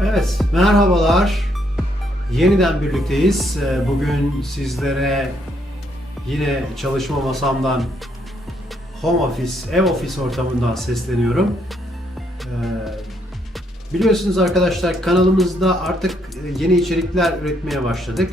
Evet, merhabalar. Yeniden birlikteyiz. Ee, Bugün sizlere yine çalışma masamdan home office, ev ofis ortamından sesleniyorum. Ee, Biliyorsunuz arkadaşlar kanalımızda artık e, yeni içerikler üretmeye başladık.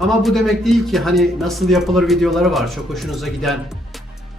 Ama bu demek değil ki hani nasıl yapılır videoları var çok hoşunuza giden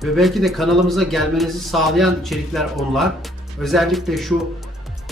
ve belki de kanalımıza gelmenizi sağlayan içerikler onlar. Özellikle şu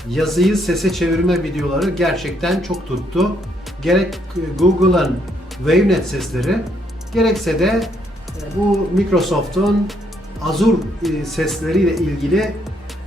yazıyı sese çevirme videoları gerçekten çok tuttu. Gerek Google'ın WaveNet sesleri gerekse de e, bu Microsoft'un Azure e, sesleriyle ilgili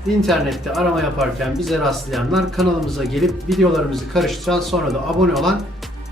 internette arama yaparken bize rastlayanlar kanalımıza gelip videolarımızı karıştıran sonra da abone olan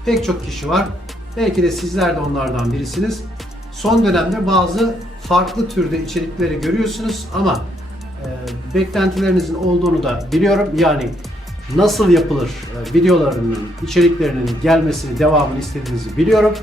pek çok kişi var. Belki de sizler de onlardan birisiniz. Son dönemde bazı farklı türde içerikleri görüyorsunuz ama e, beklentilerinizin olduğunu da biliyorum. Yani nasıl yapılır e, videolarının, içeriklerinin gelmesini, devamını istediğinizi biliyorum.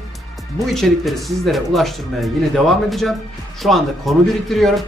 Bu içerikleri sizlere ulaştırmaya yine devam edeceğim. Şu anda konu biriktiriyorum.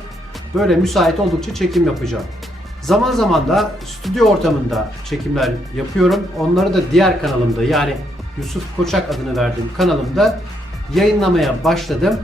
Böyle müsait oldukça çekim yapacağım. Zaman zaman da stüdyo ortamında çekimler yapıyorum. Onları da diğer kanalımda yani Yusuf Koçak adını verdiğim kanalımda yayınlamaya başladım.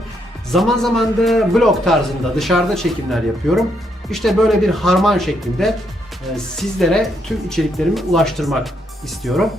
Zaman zaman da vlog tarzında dışarıda çekimler yapıyorum. İşte böyle bir harman şeklinde e, sizlere tüm içeriklerimi ulaştırmak istiyorum.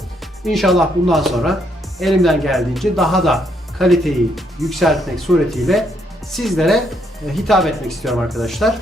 İnşallah bundan sonra elimden geldiğince daha da kaliteyi yükseltmek suretiyle sizlere e, hitap etmek istiyorum arkadaşlar.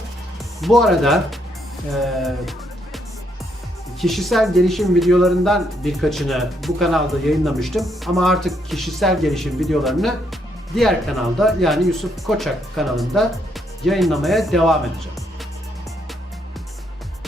Bu arada e, kişisel gelişim videolarından birkaçını bu kanalda yayınlamıştım. Ama artık kişisel gelişim videolarını diğer kanalda yani Yusuf Koçak kanalında yayınlamaya devam edeceğim.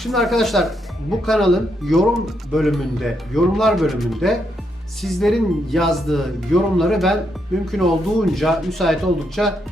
Şimdi arkadaşlar bu kanalın yorum bölümünde, yorumlar bölümünde sizlerin yazdığı yorumları ben mümkün olduğunca, müsait oldukça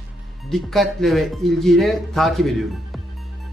dikkatle ve ilgiyle takip ediyorum.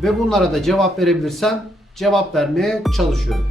Ve bunlara da cevap verebilirsem cevap vermeye çalışıyorum.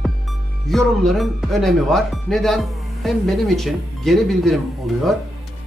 Yorumların önemi var. Neden? Hem benim için geri bildirim oluyor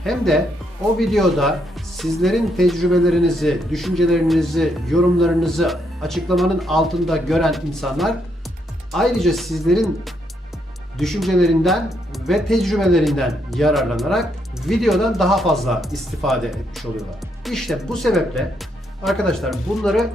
hem de o videoda sizlerin tecrübelerinizi, düşüncelerinizi, yorumlarınızı açıklamanın altında gören insanlar ayrıca sizlerin düşüncelerinden ve tecrübelerinden yararlanarak videodan daha fazla istifade etmiş oluyorlar. İşte bu sebeple arkadaşlar bunları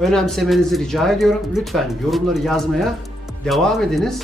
önemsemenizi rica ediyorum. Lütfen yorumları yazmaya devam ediniz.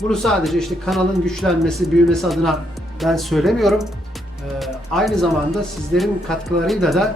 Bunu sadece işte kanalın güçlenmesi, büyümesi adına ben söylemiyorum. Aynı zamanda sizlerin katkılarıyla da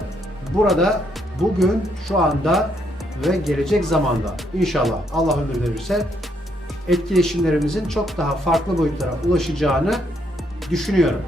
burada bugün, şu anda ve gelecek zamanda inşallah Allah ömür verirse etkileşimlerimizin çok daha farklı boyutlara ulaşacağını düşünüyorum.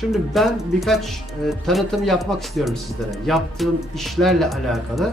Şimdi ben birkaç e, tanıtım yapmak istiyorum sizlere. Yaptığım işlerle alakalı.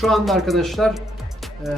Şu anda arkadaşlar e,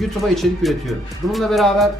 YouTube'a içerik üretiyorum. Bununla beraber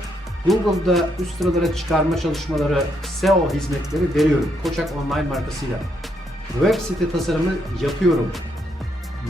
Google'da üst sıralara çıkarma çalışmaları, SEO hizmetleri veriyorum. Koçak Online markasıyla. Web site tasarımı yapıyorum.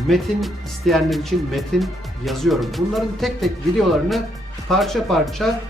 Metin isteyenler için metin yazıyorum. Bunların tek tek videolarını parça parça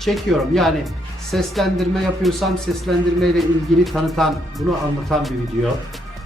çekiyorum. Yani seslendirme yapıyorsam seslendirme ile ilgili tanıtan, bunu anlatan bir video.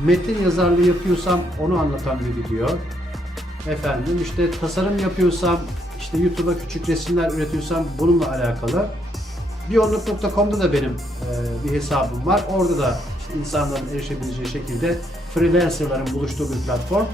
Metin yazarlığı yapıyorsam onu anlatan bir video. Efendim işte tasarım yapıyorsam, işte YouTube'a küçük resimler üretiyorsam bununla alakalı. Biyonluk.com'da da benim e, bir hesabım var. Orada da işte insanların erişebileceği şekilde freelancerların buluştuğu bir platform.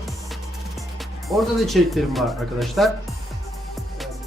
Orada da içeriklerim var arkadaşlar.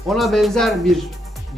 Ona benzer bir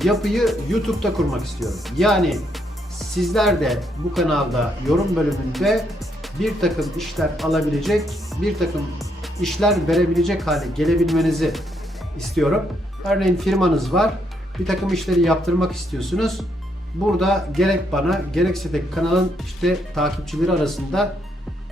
yapıyı YouTube'da kurmak istiyorum. Yani sizler de bu kanalda yorum bölümünde bir takım işler alabilecek, bir takım işler verebilecek hale gelebilmenizi istiyorum. Örneğin firmanız var, bir takım işleri yaptırmak istiyorsunuz. Burada gerek bana gerekse de kanalın işte takipçileri arasında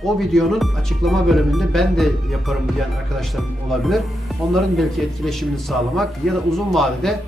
o videonun açıklama bölümünde ben de yaparım diyen arkadaşlarım olabilir. Onların belki etkileşimini sağlamak ya da uzun vadede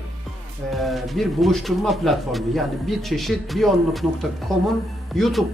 e, bir buluşturma platformu yani bir çeşit biyonluk.com'un YouTube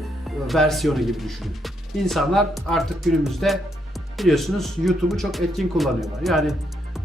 versiyonu gibi düşünün. İnsanlar artık günümüzde biliyorsunuz YouTube'u çok etkin kullanıyorlar. Yani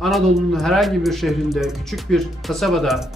Anadolu'nun herhangi bir şehrinde, küçük bir kasabada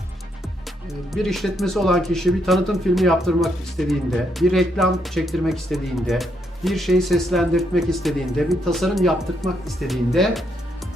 e, bir işletmesi olan kişi bir tanıtım filmi yaptırmak istediğinde, bir reklam çektirmek istediğinde, bir şeyi seslendirmek istediğinde, bir tasarım yaptırmak istediğinde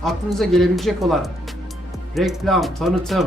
aklınıza gelebilecek olan reklam, tanıtım,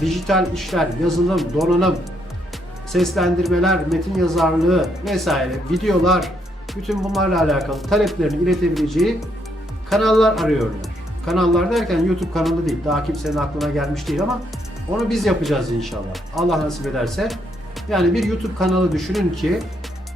dijital işler, yazılım, donanım, seslendirmeler, metin yazarlığı vesaire, videolar, bütün bunlarla alakalı taleplerini iletebileceği kanallar arıyorlar. Kanallar derken YouTube kanalı değil, daha kimsenin aklına gelmiş değil ama onu biz yapacağız inşallah. Allah nasip ederse. Yani bir YouTube kanalı düşünün ki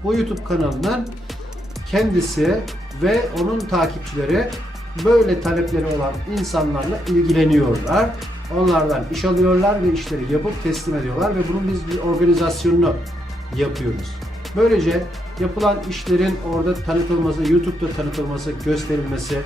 bu YouTube kanalının kendisi ve onun takipçileri böyle talepleri olan insanlarla ilgileniyorlar. Onlardan iş alıyorlar ve işleri yapıp teslim ediyorlar ve bunun biz bir organizasyonunu yapıyoruz. Böylece yapılan işlerin orada tanıtılması, YouTube'da tanıtılması, gösterilmesi,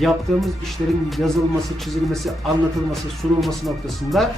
yaptığımız işlerin yazılması, çizilmesi, anlatılması, sunulması noktasında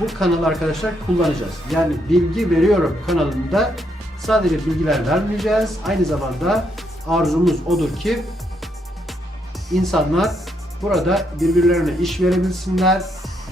bu kanalı arkadaşlar kullanacağız. Yani bilgi veriyorum kanalında sadece bilgiler vermeyeceğiz. Aynı zamanda arzumuz odur ki insanlar burada birbirlerine iş verebilsinler,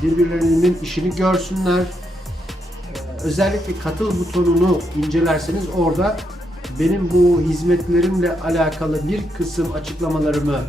birbirlerinin işini görsünler. Ee, Özellikle katıl butonunu incelerseniz orada benim bu hizmetlerimle alakalı bir kısım açıklamalarımı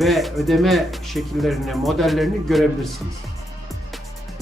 ve ödeme şekillerini, modellerini görebilirsiniz.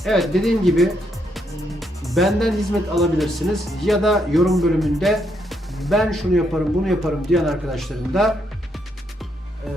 Evet dediğim gibi benden hizmet alabilirsiniz ya da yorum bölümünde ben şunu yaparım bunu yaparım diyen arkadaşların da eee,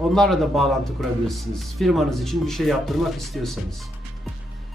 onlarla da bağlantı kurabilirsiniz. Firmanız için bir şey yaptırmak istiyorsanız.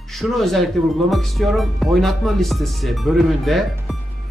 Şunu özellikle vurgulamak istiyorum. Oynatma listesi bölümünde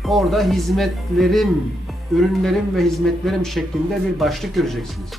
orada hizmetlerim, ürünlerim ve hizmetlerim şeklinde bir başlık göreceksiniz.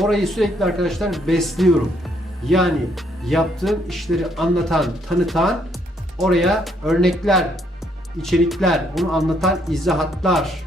Orayı sürekli arkadaşlar besliyorum. Yani yaptığım işleri anlatan, tanıtan oraya örnekler, içerikler, bunu anlatan izahatlar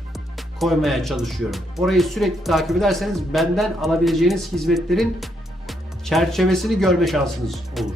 koymaya çalışıyorum. Orayı sürekli takip ederseniz benden alabileceğiniz hizmetlerin çerçevesini görme şansınız olur.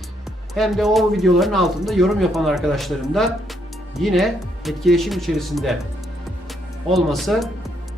Hem de o videoların altında yorum yapan arkadaşlarım da yine etkileşim içerisinde olması,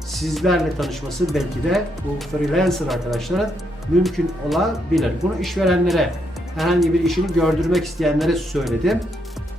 sizlerle tanışması belki de bu freelancer arkadaşların mümkün olabilir. Bunu işverenlere, herhangi bir işini gördürmek isteyenlere söyledim.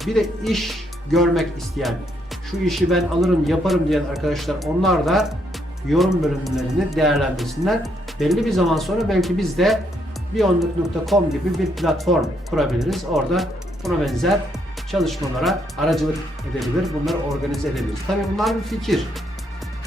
Bir de iş görmek isteyen, şu işi ben alırım, yaparım diyen arkadaşlar onlar da yorum bölümlerini değerlendirsinler. Belli bir zaman sonra belki biz de biyonluk.com gibi bir platform kurabiliriz. Orada buna benzer çalışmalara aracılık edebilir, bunları organize edebiliriz. Tabii bunlar bir fikir.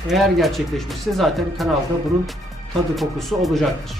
Eğer gerçekleşmişse zaten kanalda bunun tadı kokusu olacaktır.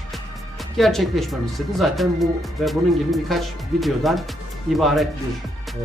Gerçekleşmemişse de zaten bu ve bunun gibi birkaç videodan ibaret bir e,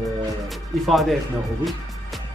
ifade etme olur.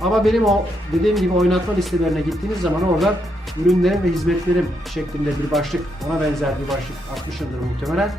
Ama benim o dediğim gibi oynatma listelerine gittiğiniz zaman orada ürünlerim ve hizmetlerim şeklinde bir başlık, ona benzer bir başlık atmışımdır muhtemelen.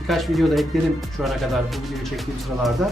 Birkaç video da ekledim şu ana kadar bu videoyu çektiğim sıralarda.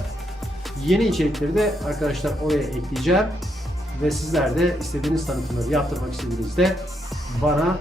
Yeni içerikleri de arkadaşlar oraya ekleyeceğim. Ve sizler de istediğiniz tanıtımları yaptırmak istediğinizde bana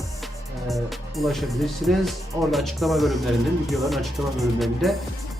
e, ulaşabilirsiniz. Orada açıklama bölümlerinin, videoların açıklama bölümlerinde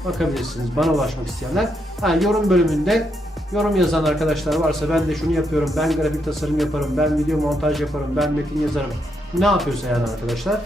bakabilirsiniz. Bana ulaşmak isteyenler. Ha, yorum bölümünde yorum yazan arkadaşlar varsa ben de şunu yapıyorum, ben grafik tasarım yaparım, ben video montaj yaparım, ben metin yazarım. Ne yapıyorsa yani arkadaşlar.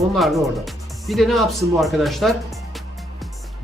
Onlar da orada. Bir de ne yapsın bu arkadaşlar?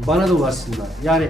Bana da ulaşsınlar. Yani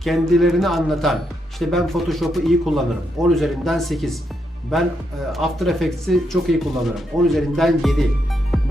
kendilerini anlatan, işte ben Photoshop'u iyi kullanırım. 10 üzerinden 8. Ben e, After Effects'i çok iyi kullanırım. 10 üzerinden 7.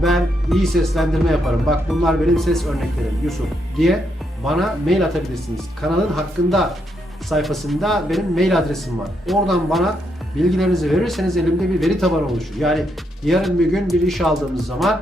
Ben iyi seslendirme yaparım. Bak bunlar benim ses örneklerim Yusuf diye bana mail atabilirsiniz. Kanalın hakkında sayfasında benim mail adresim var. Oradan bana bilgilerinizi verirseniz elimde bir veri tabanı oluşur. Yani yarın bir gün bir iş aldığımız zaman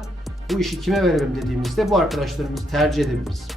bu işi kime verelim dediğimizde bu arkadaşlarımızı tercih edebiliriz.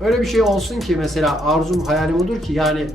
Öyle bir şey olsun ki mesela arzum hayalim odur ki yani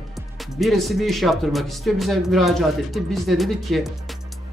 birisi bir iş yaptırmak istiyor bize müracaat etti. Biz de dedik ki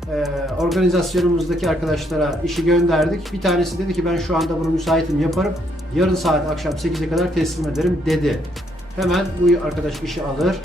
e, organizasyonumuzdaki arkadaşlara işi gönderdik. Bir tanesi dedi ki ben şu anda bunu müsaitim yaparım. Yarın saat akşam 8'e kadar teslim ederim dedi. Hemen bu arkadaş işi alır,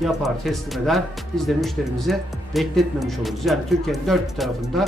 yapar, teslim eder. Biz de müşterimizi bekletmemiş oluruz. Yani Türkiye'nin dört tarafında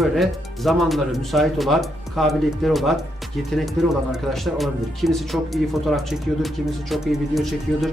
böyle zamanları müsait olan, kabiliyetleri olan, yetenekleri olan arkadaşlar olabilir. Kimisi çok iyi fotoğraf çekiyordur, kimisi çok iyi video çekiyordur.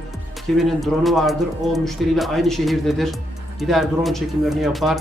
Kiminin drone'u vardır, o müşteriyle aynı şehirdedir. Gider drone çekimlerini yapar.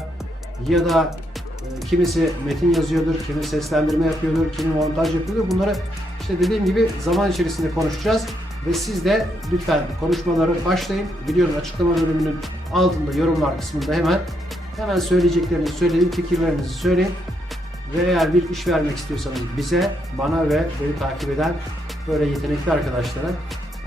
Ya da e, kimisi metin yazıyordur, kimi seslendirme yapıyordur, kimi montaj yapıyordur. Bunları işte dediğim gibi zaman içerisinde konuşacağız. Ve siz de lütfen konuşmaları başlayın. Videonun açıklama bölümünün altında yorumlar kısmında hemen hemen söyleyeceklerinizi söyleyin, fikirlerinizi söyleyin. Ve eğer bir iş vermek istiyorsanız bize, bana ve beni takip eden böyle yetenekli arkadaşlara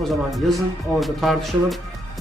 O zaman yazın, orada tartışalım.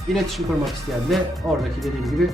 İletişim kurmak isteyen de oradaki dediğim gibi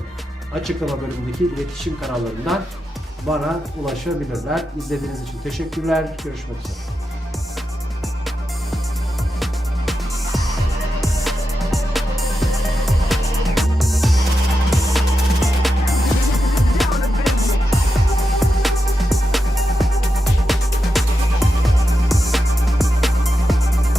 açıklama bölümündeki iletişim kanallarından bana ulaşabilirler. İzlediğiniz için teşekkürler. Görüşmek üzere.